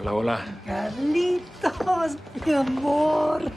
Hola, hola. Carlitos, mi amor.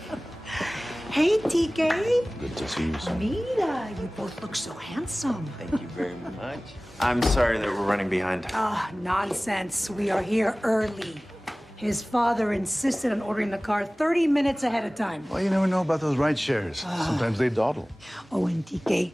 Hey, TK. Good to see you, son. Mira, you both look so handsome. Thank you very much. I'm sorry that we're running behind. Ah, nonsense. We are here early. His father insisted on ordering the car 30 minutes ahead of time. Well, you never know about those ride shares. Sometimes they dawdle. Oh, and TK,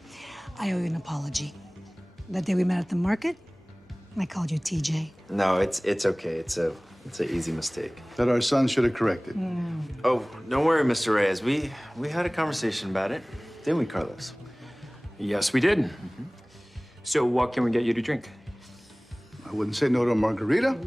I owe you an apology. That day we met at the market, I called you TJ. No, it's it's okay. It's a it's an easy mistake. That our son should have corrected. Hmm. Oh, don't worry, Mr. Reyes. We we had a conversation about it, didn't we, Carlos? Yes, we did. Mm-hmm. So, what can we get you to drink? I wouldn't say no to a margarita.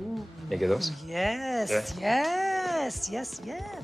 Make it those. Yes, yes, yes, yes.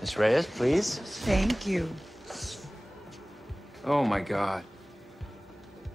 Miss Reyes, please. Thank you. Oh my God.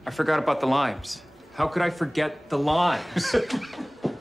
I forgot about the limes. How could I forget the limes?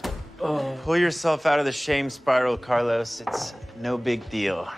Pull yourself out of the shame spiral, Carlos. It's no big deal.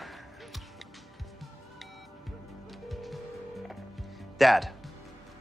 Dad,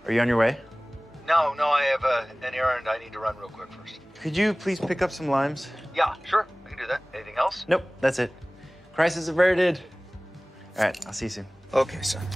are you on your way? No, no, I have uh, an errand I need to run real quick first. Could you please pick up some limes? Yeah, sure, I can do that. Anything else? Nope, that's it. Crisis averted. All right, I'll see you soon. Okay, son.